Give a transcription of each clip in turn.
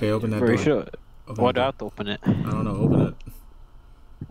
Okay, open that Bro, door. Open Why do I have to open it? I don't know. Open it.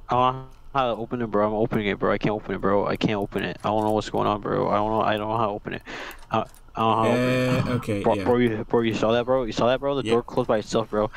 I don't know how to open it, bro. I'm opening it, bro. I can't open it, bro. I can't open it. I don't know what's going on, bro. I don't know. I don't know how to open it. I, I don't know how to open it. Okay, Bro, yeah. bro, you, bro, you saw that, bro? You saw that, bro? The Yeah. door closed by itself, bro.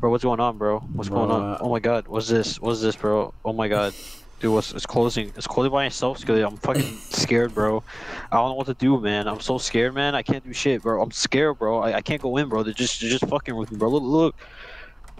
Bro, what's going on, bro? What's going on? Bruh. Oh my god, what's this? What's this, bro? Oh my god. Dude, what's it's closing? It's closing by itself, Skilly. I'm fucking scared, bro. I don't know what to do, man. I'm so scared, man. I can't do shit, bro. I'm scared, bro. I, I can't go in, bro. They're just they're just fucking with me, bro. Look, look.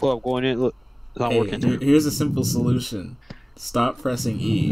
Look, I'm going in. Look. It's not Hey, working. here- here's a simple solution. Stop pressing E.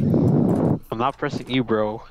I'm not pressing E, bro.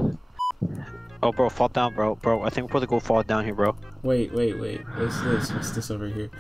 Oh, bro, fall down, bro. Bro, I think we're supposed to go fall down here, bro. Wait, wait, wait. What's this? What's this over here?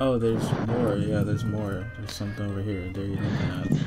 Oh, there's more. Yeah, there's more. There's something over here. There you're looking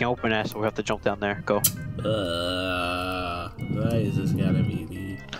I can't open that, so we have to jump down there. Go. at. Uh, why is this gotta be the?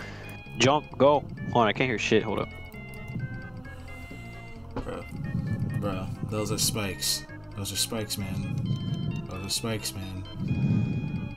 Jump, go. Hold on, I can't hear shit. Hold up. Bro, bro, those are spikes. Those are spikes, man. Those are spikes, man.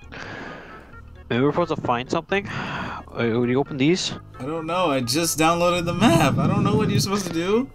Maybe we're supposed to find something? Uh, Would you open these? I don't know. I just downloaded the map. I don't know what you're supposed to do.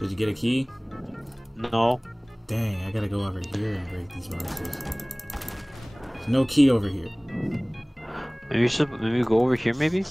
Did you get a key? No. Dang, I gotta go over here and break these boxes. There's no key over here. Maybe we should maybe go over here, maybe?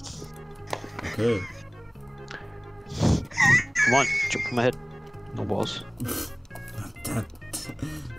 I could. Come on, jump on my head. No balls. That,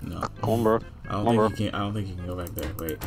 no. Come on, bro. I don't Come on, think you can. I don't think you can go back there. Wait.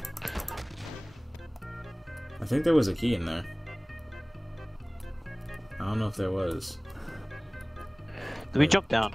I think there was a key in there. I don't know if there was. Let me jump down.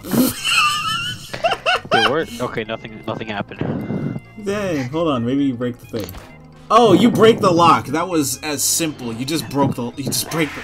Fuck. Wait, where? Okay, nothing nothing happened. Dang, hold on. Maybe you break the thing. Oh, you break the lock. That was as simple. You just broke the. You just break the.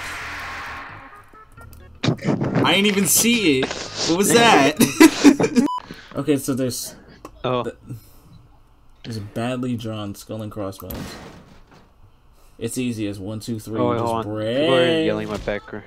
I didn't even see it. What was that? okay, so there's Oh, there's a badly drawn skull and crossbones. It's easy as one, two, three. oh wait, just hold on. break. People are yelling my background.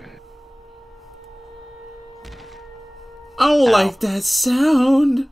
I don't Ow. like that sound.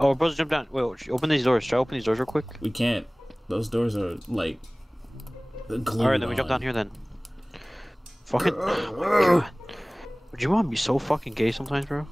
Oh, we're supposed to jump down. Wait, open these doors. Try to open these doors real quick. We can't. Those doors are like. Glued Alright, then we jump down here then. Fucking. Would you want to be so fucking gay sometimes, bro?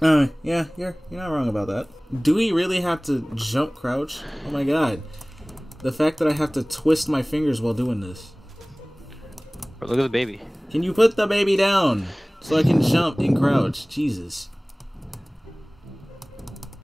Uh, yeah, you're you're not wrong about that. Do we really have to jump crouch? Oh my god. The fact that I have to twist my fingers while doing this. Bro, look at the baby. Can you put the baby down so I can jump and crouch? Jesus.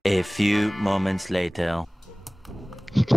A few moments later.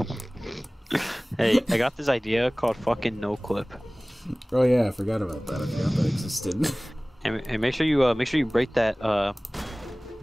Hey, I got this idea called fucking no clip. Oh yeah, I forgot about that. I forgot that existed. And, and make sure you uh make sure you break that uh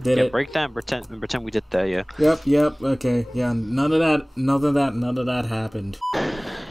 Did yeah it? break that and pretend and pretend we did that yeah. Yep, yep. Okay, yeah. None of that. None of that. None of that happened.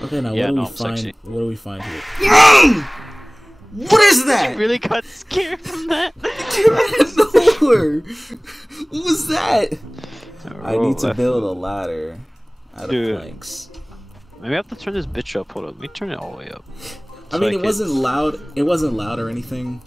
Okay, now Yeah, what do no, we I'm find? sexy. What do we find here? what is that? really got scared from that. nowhere. What was that? I need to build a ladder out Dude. of planks. Maybe I have to turn this bitch up. Hold up. Let me turn it all the way up. I So mean, it can- wasn't loud. It wasn't loud or anything,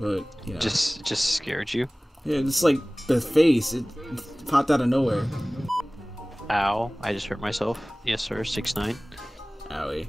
but you know, Just just scared you. yeah, it's like the face. It popped out of nowhere. Ow! I just hurt myself. Yes, sir. Six nine. Owie.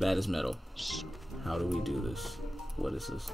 That is metal. How do we do this? What is this?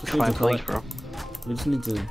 Just need Five to planks, collect- bro. We just need to.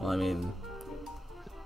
Well, I mean,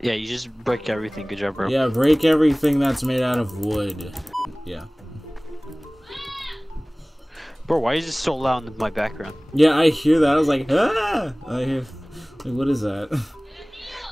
Yeah, you just break everything. Good job, bro. yeah, break everything that's made out of wood. Yeah. Bro, why is it so loud in my background? Yeah, I hear that. I was like, ah! I hear. Like, what is that?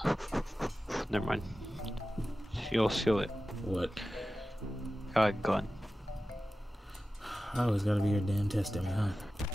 Never mind. You'll seal it. what? God, gun. Oh, it's gotta be your damn testament, huh?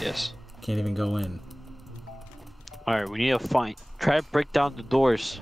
Yes. Can't even go in. All right, we need to find. Try to break down the doors.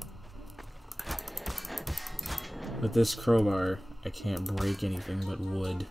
With this crowbar, I can't break anything but wood.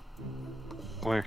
Where?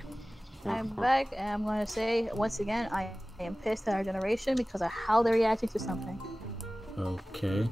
I'm back, and I'm going to say once again, I am pissed at our generation because of how they're reacting to something. Okay.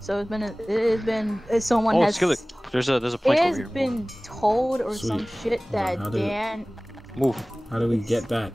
So it's been, a, it has been, someone Oh, has, Skillet. There's a there's a it plank over has here. been told or some shit Hold on, that how did it- Dan, Move. How do we get that?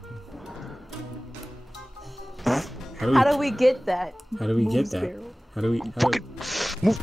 How do we, how do we get that? how do we Move, get that? Sparrow. How do we? How do, Move.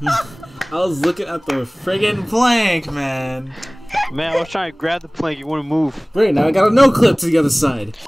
I was looking at the friggin' plank, man. Man, I was trying to grab the plank. You want to move? Great, now I got a no clip to the other side.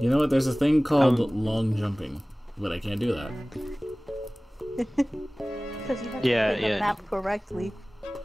You know what? There's a thing called Um, long jumping, but I can't do that. Because you have Yeah, to play the yeah. map correctly.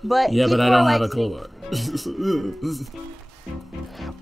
But Yeah, but I don't are have a crowbar.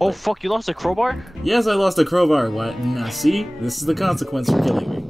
Oh fuck! You lost a crowbar? yes, I lost a crowbar. What? Now see, this is the consequence for killing me.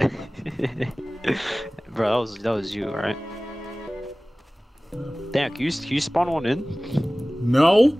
Bro, that was that was you, alright? Damn, can you can you spawn one in? No.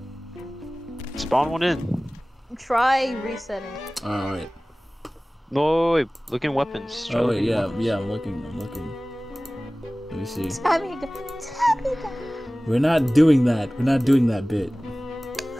Spawn one in. Try resetting. All right. No, wait, look in weapons. Try Oh wait, yeah, weapons. yeah. I'm looking. I'm looking. Let me see. Tamiga. Tamiga. We're not doing that. We're not doing that bit.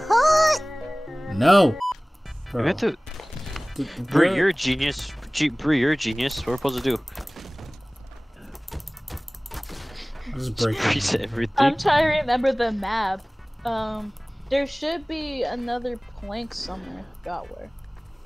Cut. No. We Bro, have to. th- Bree, you're a genius. G- Bree, you're a genius. What are we supposed to do? just break everything. I'm trying to remember the map. Um, there should be another plank somewhere. I forgot where.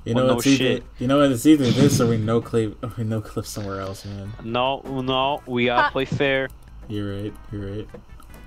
You Well, know no it's either shit. you know what it's either this or we no clip we no clip somewhere else, man. No, no, we gotta Ha- play fair. You're right. You're right.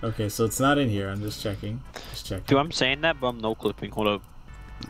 Okay, so it's not in here. I'm just checking. Just checking. Dude, I'm saying that, but I'm no clipping. Hold up.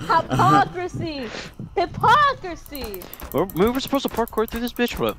Hypocrisy! Hypocrisy! We're, we were supposed to parkour through this bitch, but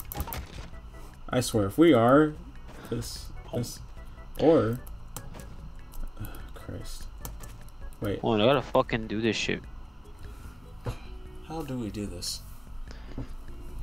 I swear, if we are this this or Ugh, Christ. Wait, hold on, I gotta fucking do this shit. How do we do this?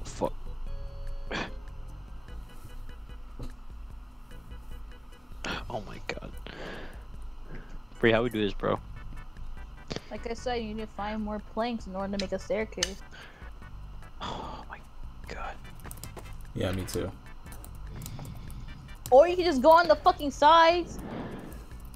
Fuck. Oh my god. Bree, how we do this, bro? Like I said, you need to find more planks in order to make a staircase. Oh my god. Yeah, me too. Or you can just go on the fucking sides.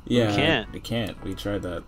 Yeah, can't. We can't. We tried that.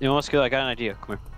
You know what's good? I got an idea. Come here.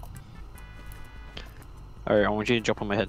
Alright, I want you to jump on my head.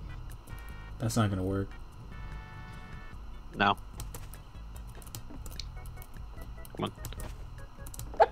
That's not gonna work. Now. Come on.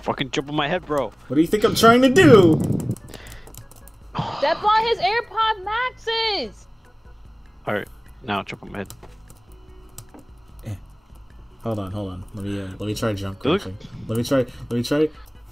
Fucking jump on my head, bro. What do you think I'm trying to do? Step on his AirPod Maxes! Alright, now jump on my head. Hold on, hold on. Let me uh, let me try jump Look. Let me try. Let me try.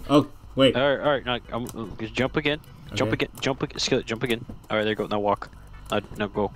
Oh wait. Alright, alright, now I'm, uh, just jump again. Jump again. Jump again. Skill it. Jump again. Alright, there you go. Now walk. Now, now go.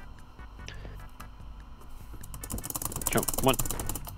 Jump. Come on.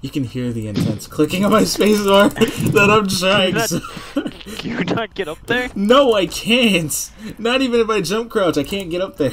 You can hear the intense clicking of my spacebar that I'm trying. That- so- Can you not get up there? no, I can't. Not even if I jump crouch, I can't get up there.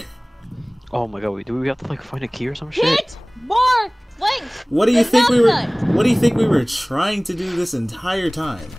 Oh my god, wait, do we have to like find a key or some shit? Hit more planks! What do you It's think we were? nice. What do you think we were trying to do this entire time?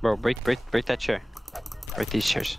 Bro, break break break that chair. Break these chairs.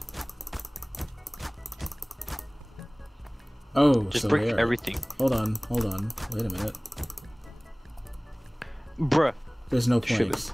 Oh, Just so break everything. Hold on, hold on. Wait a minute. Bruh. There's no planks.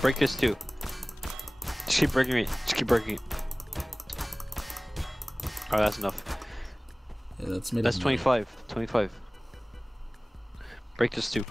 Break this too. Just keep breaking it. Just keep breaking it. Alright, that's enough. Yeah, that's made. That's metal. 25. 25. Break this too.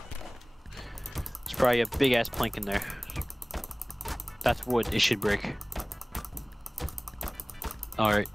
There's probably a big ass plank in there. That's wood. It should break. Alright.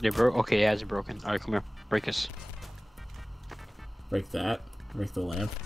They broke? Okay, yeah, it's broken. Alright, come here. Break this. Break that. Break the lamp.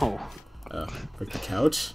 No. Uh, break the couch.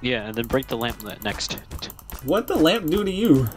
Yeah, and then break the lamp next. What the lamp do to you?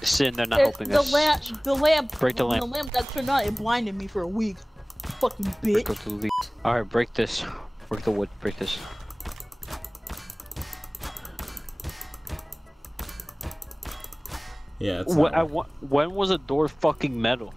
Sin, they're not There's helping the us. lamp, the lamp, Break the lamp. The lamp that turned on, it blinded me for a week. Fucking bitch. up the lead. Alright, break this. Break the wood. Break this. Yeah, it's What, I, working. when was a door fucking metal?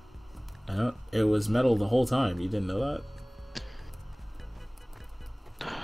I don't, it was metal the whole time. You didn't know that?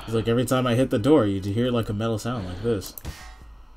It's like every time I hit the door, you'd hear like a metal sound like this.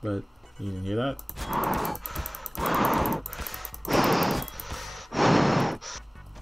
But you didn't hear that?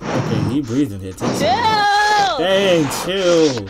Okay, he breathed and hit. Chill! Dang, chill.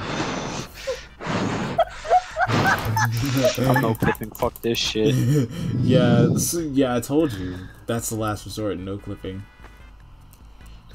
I'm no clipping. Fuck this shit. yeah, s- yeah, I told you. That's the last resort. No clipping.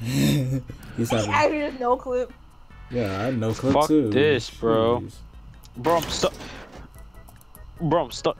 He's having. I just no clip. Yeah, I had no clip Fuck too. this, bro. Jeez. Bro, I'm stuck. Bro, I'm stuck.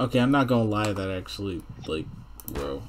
Okay, I'm not gonna lie. That actually, like, bro.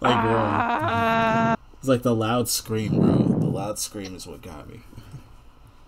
Like, bro. It's like the loud scream, bro. The loud scream is what got me.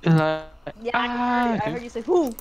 Uh, Yeah, I, heard, I heard you say who.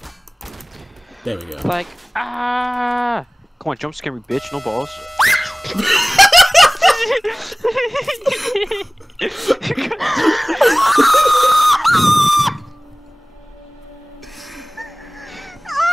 There we go. like ah. Come on, jump scare me, bitch. No balls.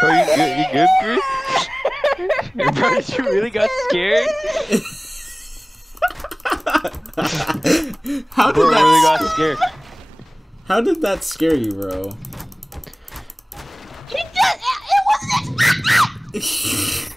Bro, you good? You good, Chris? Bro, you really got scared? How did Bro, that? really got scared. How did that scare you, bro? He just, it wasn't.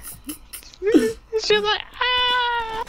She was like, ah.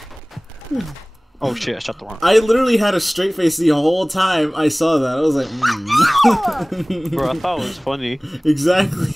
Oh shit, I shot the wrong. I literally had a straight face the whole time I saw that. I was like, mm. Bro, I thought it was funny. exactly.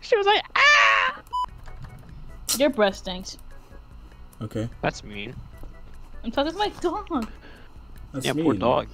she was like, ah. Your breath stinks. Okay, That's mean. I'm talking to my dog. that's yeah, mean. poor dog.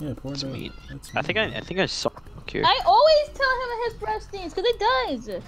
Yeah, poor That's dog. mean. That's I think I, mean. I think I saw here. I always tell him that his breath stinks because it does.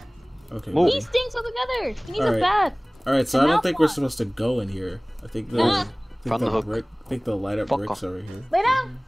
Okay. Move. He stinks altogether. He needs Alright. a bath. All right, so I don't now think we're supposed to go in here. I think the. I think the, the brick, I think the light up Fuck bricks off. over here. Lay down.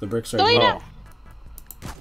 The bricks are Don't here. Oh.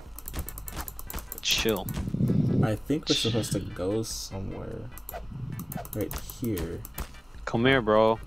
Chill. I think we're supposed to go somewhere. Right here. Come here, bro.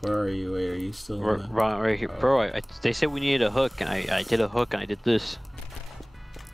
Where are you? Wait, are you still? Right, in the... right, right here, oh. bro. I, I, they said we needed a hook, and I, I did a hook, and I did this.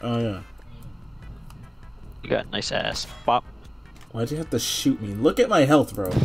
Oh yeah. You got a nice ass. Bop. Why'd you have to shoot me? Look at my health, bro.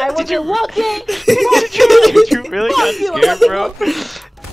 I wasn't looking. did, you, did you really got scared, bro?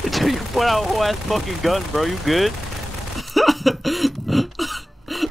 Dude, you put out a whole ass fucking gun, bro. You good?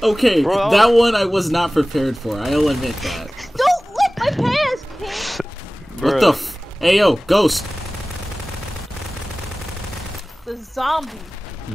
Okay, Bro, that one I was not prepared for. I'll admit that. Don't lick my pants, King. What the? F- hey yo, ghost, The zombie.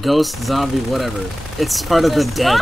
ghost, zombie, whatever. It's part of the The dead.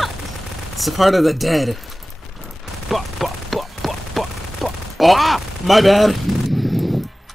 It's a part of the dead. Bop, bop, bop, bop, bop, bop. Oh, ah! my bad.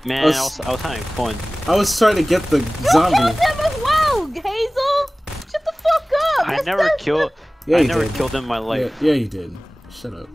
Man, I Us- was, I was having fun. I was trying to get the You zombie. killed him as well, Hazel. Shut the fuck up. I That's- never that's- killed. Yeah, I you never did. killed him in my life. yeah, you did. Shut up.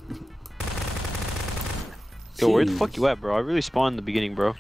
Yo, where the Jeez. fuck you at, bro? I really spawned in the beginning, bro.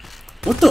What the?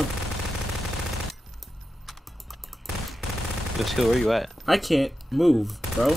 Yo, Skill, where you at? I can't move, bro.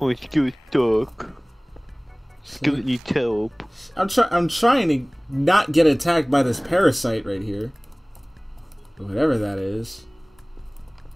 Oh, Skill stuck. Skill needs help. I'm trying. I'm trying to not get attacked by this parasite right here. Whatever that is.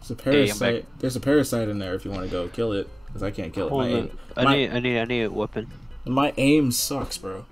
It's a Hey, parasite. There's a parasite in there if you want to go kill it, because I can't kill it. My on. aim, I my, need, I need, I need a weapon. my aim sucks, bro.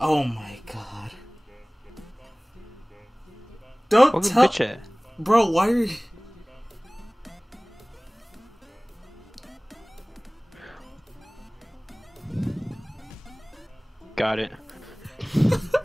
Oh my god. Don't Where the tell, bro. Why are you? Got it.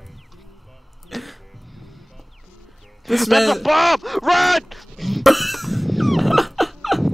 This That's a man. bomb! Run!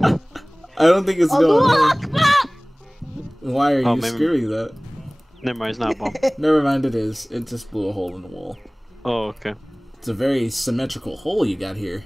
I don't think it's oh, going. Allah on. Why are oh, you Oh, maybe- screaming that? Never mind, it's not a bomb. Never mind. It is. It just blew a hole in the wall. oh, okay. It's a very symmetrical hole you got here.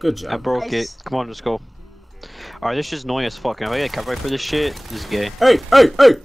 Good job. I broke Nice. it. Come on, let's go. Alright, this shit's annoying as fuck. And if I get copyright for this shit, this is gay. Hey, hey, hey!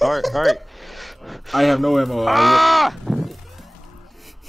Alright, alright. I have no ammo. Ah!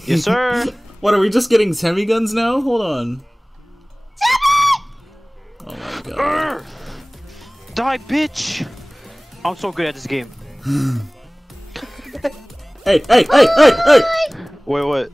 Yes, sir! What are we just getting semi guns now? Hold on. Oh my god. Urgh. Die, bitch! I'm so good at this game. Hey, hey, hey, hey, hey! Wait, what?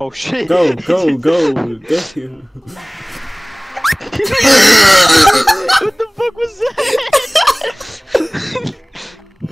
Oh shit! Go, go, go! Get you. what the fuck was that?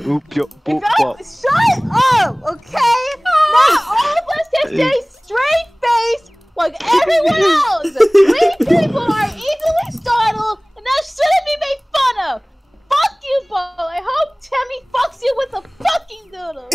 Oop, yo, boop, Guys, shut up, okay? Not all of us can stay straight faced like everyone else. We people are easily startled, and that shouldn't be made fun of. Fuck you, Bo. I hope Tammy fucks you with a fucking doodle.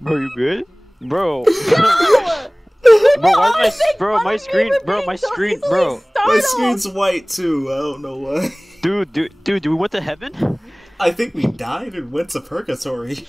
Bro, you good? Bro. No! Bro, why always is my make bro, my screen, bro, my screen, bro, My screen's white too. I don't know why. Dude, dude, dude, do we went to heaven? I think we died and went to purgatory.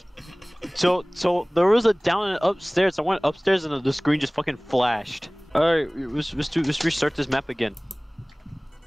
So, so there was a down and upstairs. I went upstairs and the screen just fucking flashed. All right, let's let's, do, let's restart this map again.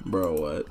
Bro, what?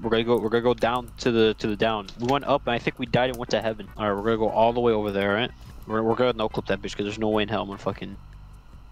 We're gonna go. We're gonna go down to the to the down. We went up, and I think we died and went to heaven. All right, we're gonna go all the way over there, right? We're we're gonna no clip that bitch because there's no way in hell I'm gonna fucking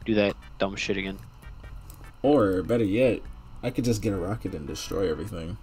do that dumb shit again. Or better yet, I could just get a rocket and destroy everything.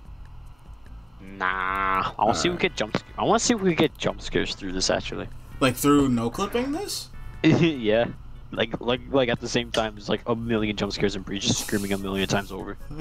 Nah, I want to see if we get jump. I want to see if we can get jump scares through this actually. Like through no clipping this? yeah, like like like at the same time, there's like a million jump scares and Bree just screaming a million times over.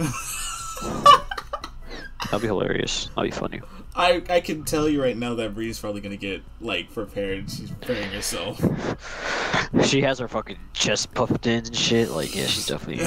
That'd be hilarious. That'd be funny. I I can tell you right now that Bree's probably gonna get like prepared. She's preparing herself. She has her fucking chest puffed in and shit. Like, yeah, she's definitely,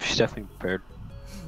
she's definitely prepared.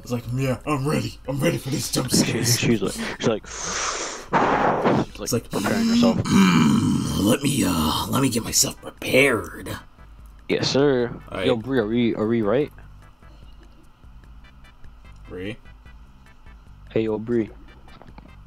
It's like, yeah, I'm ready. I'm ready for these jump She, scares. she's like, she's like, she's like, It's like preparing herself. let me uh let me get myself prepared. Yes, sir. Alright. Yo, Bree, are we are we right? Bree, Hey, yo, Bree.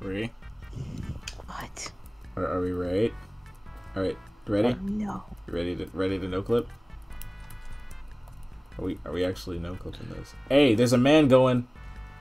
Bree, What? are, are we right? All right, ready? No. Ready to ready to no clip? Are we are we actually no clipping this? Hey, there's a man going.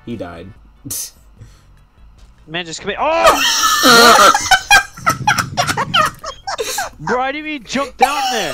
He died. Man, just come here. Oh! Bro, I didn't even jump down there.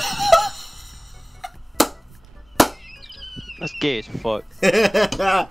That's gay as fuck. oh,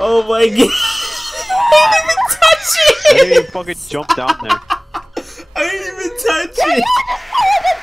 oh my god! I didn't even touch it. I didn't even fucking jump down there. I didn't even touch a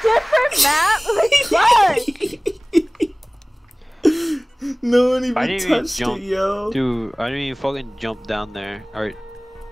different map? Like what? it. No one even I didn't even jump. it, yo. Dude, I didn't even fucking jump down there. Alright.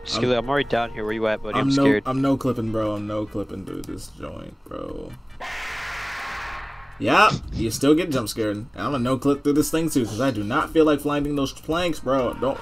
Skilly, I'm already down here. Where you at, buddy? I'm, I'm no, scared. I'm no clipping, bro. I'm no clipping through this joint, bro. Yeah, you still get jump scared. And I'm gonna no clip through this thing too, because I do not feel like finding those planks, bro. Don't.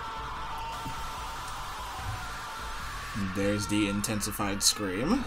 There's the intensified scream.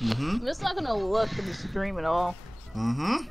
Mm-hmm. I'm just not gonna look at the stream at all. Mm-hmm.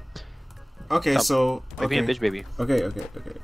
Okay, Stop so okay. bitch baby. okay, okay, okay, okay.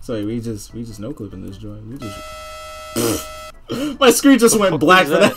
So we just we just no clipping this joint. We just. my screen just went black for that.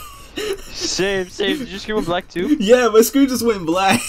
Same, same. Did you scream with black too? Yeah, my screen just went black.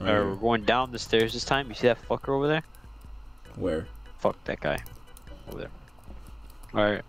Alright, we're going down the stairs this time. You see that fucker over there? Where? Fuck that guy. Over there. Alright.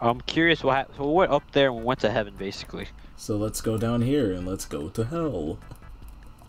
I'm curious what happened. So we went up there and we went to heaven, basically. So let's go down here and let's go to hell.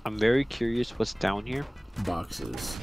I'm very curious what's down here. Boxes.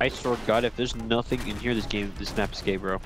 I swear to God, if there's nothing in here, this game, this map is gay, bro.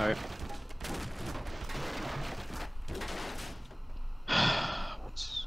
Alright. What's...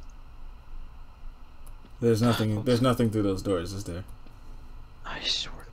There's nothing. There's nothing through those doors, is there? I swear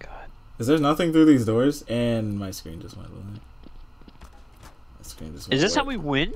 to God. Is there nothing through these doors? And my screen just went. My screen just went Is this how we win?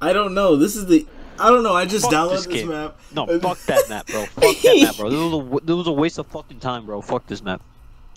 I don't know. This is the. I don't know. I just fuck downloaded this, this, map. No, fuck that map, bro. Fuck that map, bro. This was, a, this was a waste of fucking time, bro. Fuck this map.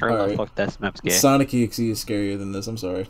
Or All right. Fuck that map's gay. Sonic EXE is scarier than this. I'm sorry.